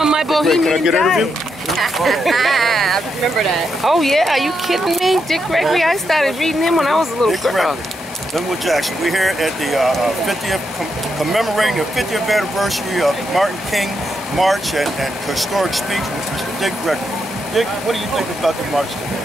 My bohemian Can I get guy. interview? I remember that. Oh yeah, are you kidding me? Dick Gregory, I started reading him when I was a little Dick girl. Gregory. Linwood Jackson. We're here at the uh, uh, 50th, com- commemorating the 50th anniversary of Martin King March and, and historic speech with Mr. Dick Gregory. Dick, what do you think about the march today?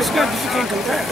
It's good. You can't compare.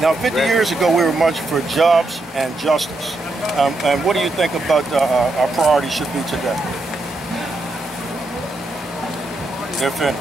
Now, 50 years ago, we were marching for jobs and justice. Um, and what do you think about uh, uh, our priorities should be today? If any.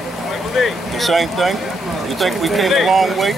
The same thing? You think we came a long way?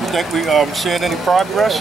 You think we um, seeing any progress?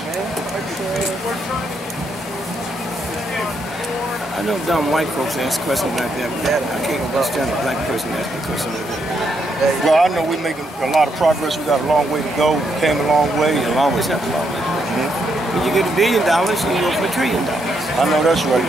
I know dumb white folks ask questions like that, but I can't understand a black person asking questions like that. Well, I know we're making a lot of progress. We got a long way to go. We came a long way. You'll always have a long way. When mm-hmm. you get a billion dollars, you go for a trillion dollars. I know that's right.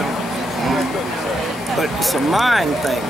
But it's a mind thing.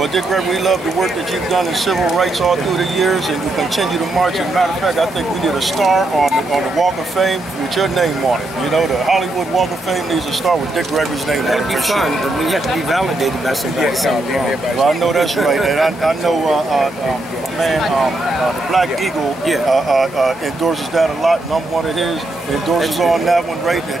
Well, Dick Gregory, we love the work that you've done in civil rights all through the years, and you continue to march. As a matter of fact, I think we did a star on the, on the Walk of Fame with your name on it. You know, the Hollywood Walk of Fame needs a star with Dick Gregory's name on That'd it be for fun, sure. but we have to be validated by somebody something wrong. Well, I know that's right, and I, I know uh, uh, um, man, um, uh, the Black Eagle, Yeah. uh, uh, uh, endorses that a lot, and I'm one of his. Endorses on that one, right? there.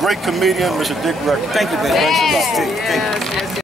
Great comedian, Mr. Dick Gregory. Thank you, man. Thanks a lot. Thank you.